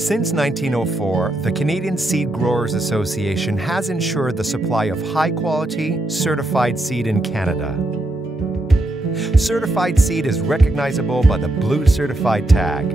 Since 1904, the Canadian Seed Growers Association has ensured the supply of high quality, certified seed in Canada. Certified seed is recognizable by the blue certified tag.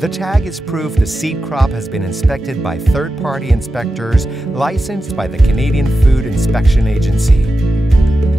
The tag is proof the seed crop has been inspected by third party inspectors licensed by the Canadian Food Inspection Agency.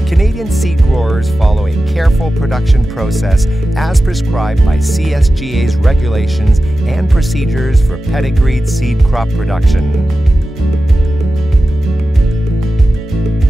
Canadian seed growers follow a careful production process as prescribed by CSGA's regulations and procedures for pedigreed seed crop production.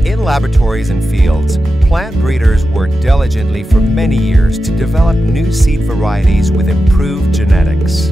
In laboratories and fields, plant breeders work diligently for many years to develop new seed varieties with improved genetics.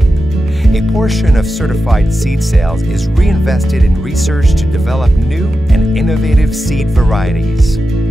A portion of certified seed sales is reinvested in research to develop new and innovative seed varieties.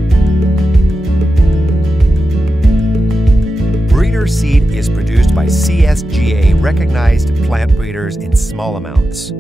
Breeder seed is produced by CSGA recognized plant breeders in small amounts.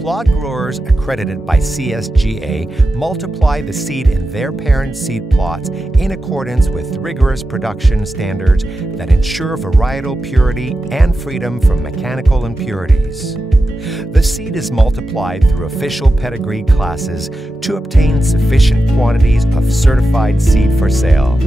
Plot growers accredited by CSGA multiply the seed in their parent seed plots in accordance with rigorous production standards that ensure varietal purity and freedom from mechanical impurities. The seed is multiplied through official pedigree classes to obtain sufficient quantities of certified seed for sale.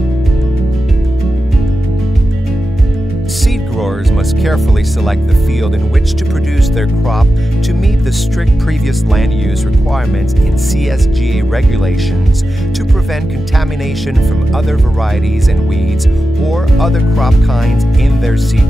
Growers must carefully select the field in which to produce their crop to meet the strict previous land use requirements in CSGA regulations to prevent contamination from other varieties and weeds or other crop kinds in their seed.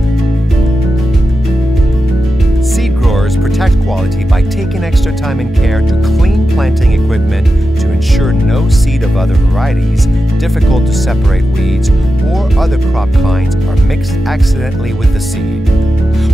Seed growers protect quality by taking extra time and care to clean planting equipment to ensure no seed of other varieties, difficult to separate weeds, or other crop kinds are mixed accidentally with the seed.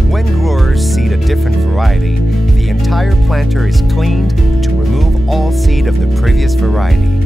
When growers seed a different variety, the entire planter is cleaned to remove all seed of the previous variety.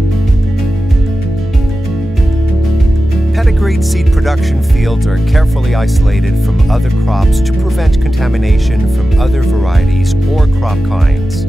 Pedigreed seed production fields are carefully isolated from other crops to prevent contamination from other varieties or crop kinds.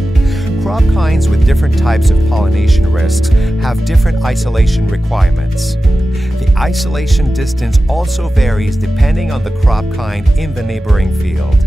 Crop kinds with different types of pollination risks have different isolation requirements. The isolation distance also varies depending on the crop kind in the neighboring field.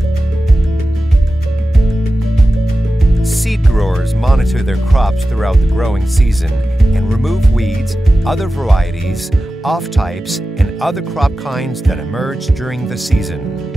Seed growers monitor their crops throughout the growing season and remove weeds, other varieties, off types, and other crop kinds that emerge during the season.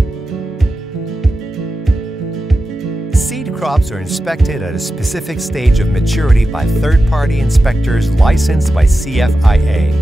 Crops are inspected at a specific stage of maturity by third party inspectors licensed by CFIA.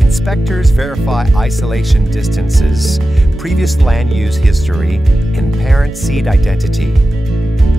Inspectors verify isolation distances, previous land use history, and parent seed identity.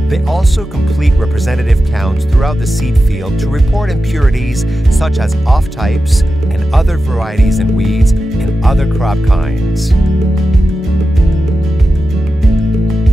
They also complete representative counts throughout the seed field to report impurities such as off types and other varieties and weeds and other crop kinds.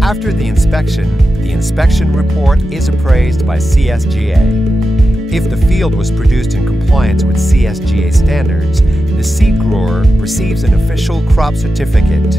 After the inspection, the inspection report is appraised by CSGA. If the field was produced in compliance with CSGA standards, the seed grower receives an official crop certificate.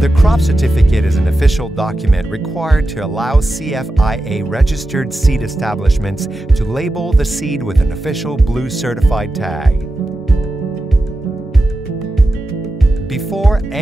The crop certificate is an official document required to allow CFIA registered seed establishments to label the seed with an official blue certified tag.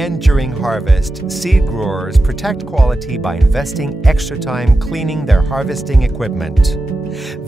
And during harvest, seed growers protect quality by investing extra time cleaning their harvesting equipment.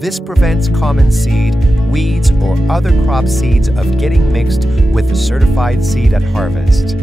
This prevents common seed, weeds, or other crop seeds of getting mixed with the certified seed at harvest.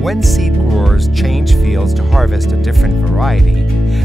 When seed growers change fields to harvest a different variety,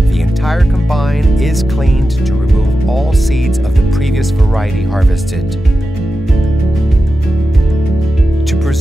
the entire combine is cleaned to remove all seeds of the previous variety harvested.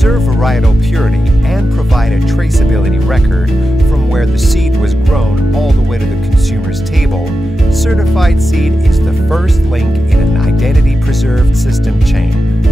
Preserve varietal purity and provide a traceability record from where the seed was grown all the way to the consumer's table, certified seed is the first link in an identity preserved system chain.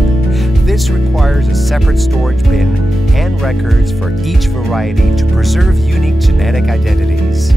This requires a separate storage bin and records for each variety to preserve unique genetic identities.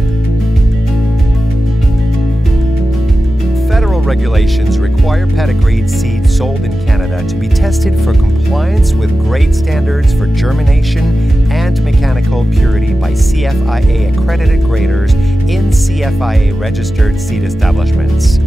Regulations require pedigreed seed sold in Canada to be tested for compliance with grade standards for germination and mechanical purity by CFIA accredited graders in CFIA registered seed establishments.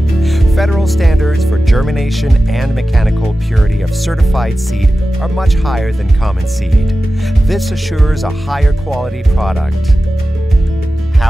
Federal standards for germination and mechanical purity of certified seed are much higher than common seed. This assures a higher quality product.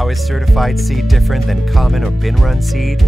How is certified seed different than common or bin run seed?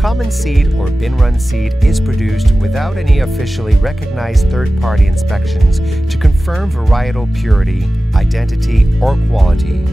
Common seed or bin run seed is produced without any officially recognized third party inspections to confirm varietal purity, identity, or quality,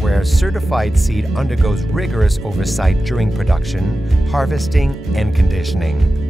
whereas certified seed undergoes rigorous oversight during production, harvesting, and conditioning.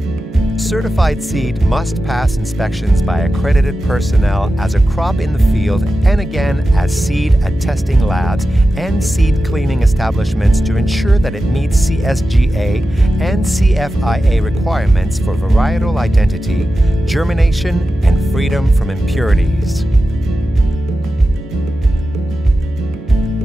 Certified seed must pass inspections by accredited personnel as a crop in the field and again as seed at testing labs and seed cleaning establishments to ensure that it meets CSGA and CFIA requirements for varietal identity, germination, and freedom from impurities.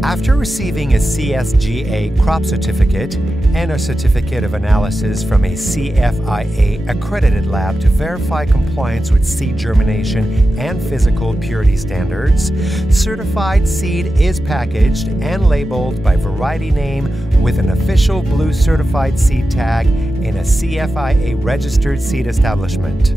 After receiving a CSGA crop certificate and a certificate of analysis from a CFIA accredited lab to verify compliance with seed germination and physical purity standards, certified seed is packaged and labeled by variety name with an official blue certified seed tag in a CFIA registered seed establishment.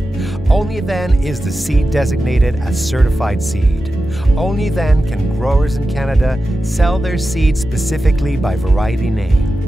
Only then is the seed designated as certified seed. Only then can growers in Canada sell their seed specifically by variety name.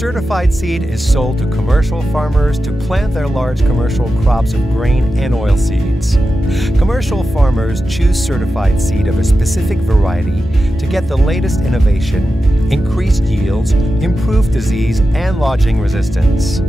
Certified seed is sold to commercial farmers to plant their large commercial crops of grain and oilseeds. Commercial farmers choose certified seed of a specific variety to get the latest innovation, increased yields, improved disease, and lodging resistance.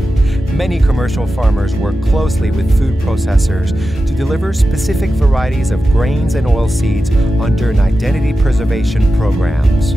Many commercial farmers work closely with food processors to deliver specific varieties of grains and oilseeds under an identity preservation programs.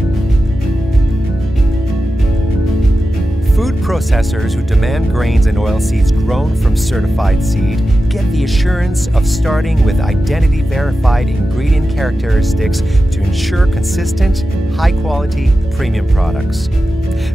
Processors who demand grains and oilseeds grown from certified seed get the assurance of starting with identity verified ingredient characteristics to ensure consistent, high quality, premium products.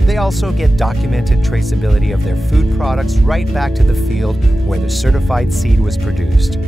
They also get documented traceability of their food products right back to the field where the certified seed was produced.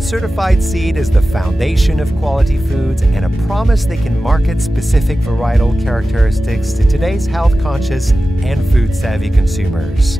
Certified seed is the foundation of quality foods and a promise they can market specific varietal characteristics to today's health conscious and food savvy consumers.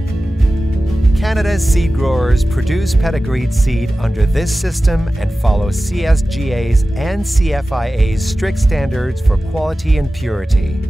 Canada's seed growers produce pedigreed seed under this system and follow CSGA's and CFIA's strict standards for quality and purity.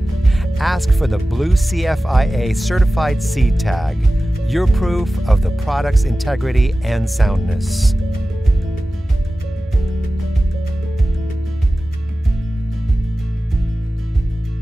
Ask for the blue CFIA certified seed tag, your proof of the product's integrity and soundness.